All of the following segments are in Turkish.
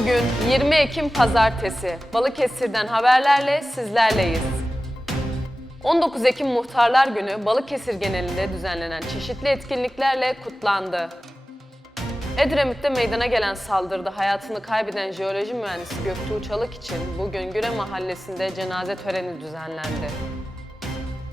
Bugün 20 Ekim Pazartesi. Balıkesir'den haberlerle sizlerleyiz. 19 Ekim Muhtarlar Günü Balıkesir genelinde düzenlenen çeşitli etkinliklerle kutlandı. Edremit'te meydana gelen saldırıda hayatını kaybeden jeoloji mühendisi Göktuğ Çalık için bugün Güre Mahallesi'nde cenaze töreni düzenlendi.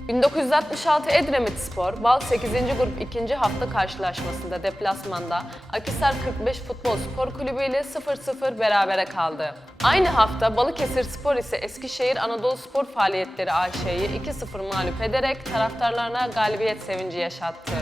1966 Edremit Spor, Bal 8. Grup 2. hafta karşılaşmasında deplasmanda Akisar 45 Futbol Spor Kulübü ile 0-0 berabere kaldı. Aynı hafta Balıkesir Spor ise Eskişehir Anadolu Spor Faaliyetleri AŞ'yi 2-0 mağlup ederek taraftarlarına galibiyet sevinci yaşattı.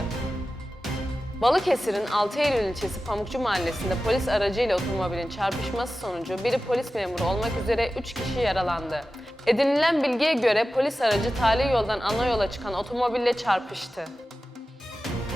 Balıkesir'in 6 Eylül ilçesi Pamukçu Mahallesi'nde polis aracıyla otomobilin çarpışması sonucu biri polis memuru olmak üzere 3 kişi yaralandı. Edinilen bilgiye göre polis aracı tali yoldan ana yola çıkan otomobille çarpıştı.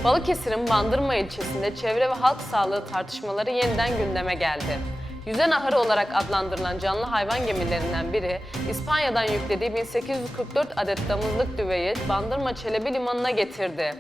Balıkesir'in Bandırma ilçesinde çevre ve halk sağlığı tartışmaları yeniden gündeme geldi. Yüzen ahırı olarak adlandırılan canlı hayvan gemilerinden biri, İspanya'dan yüklediği 1844 adet damızlık düveyi Bandırma Çelebi Limanı'na getirdi.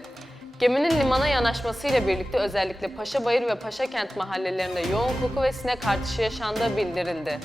Geminin limana yanaşmasıyla birlikte özellikle Paşabayır ve Paşakent mahallelerinde yoğun koku ve sinek artışı yaşandığı bildirildi.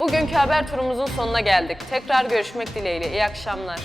Bugünkü haber turumuzun sonuna geldik. Tekrar görüşmek dileğiyle. İyi akşamlar.